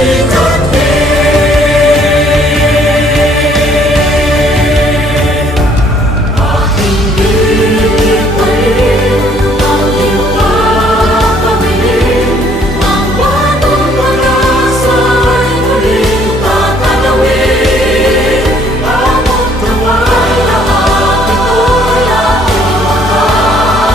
Señor.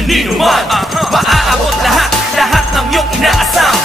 Pilipino man. Maaabot lahat, lahat ng iyong inaasam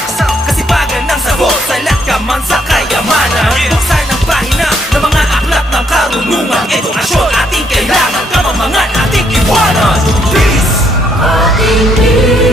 Kasipagan ng sabot, salat ka man sa kayamanan yeah. Buksan ang pahina ng mga aklat ng karunungan Edukasyon ating kailangan, kamamagan ating iwanan Peace! Ating peace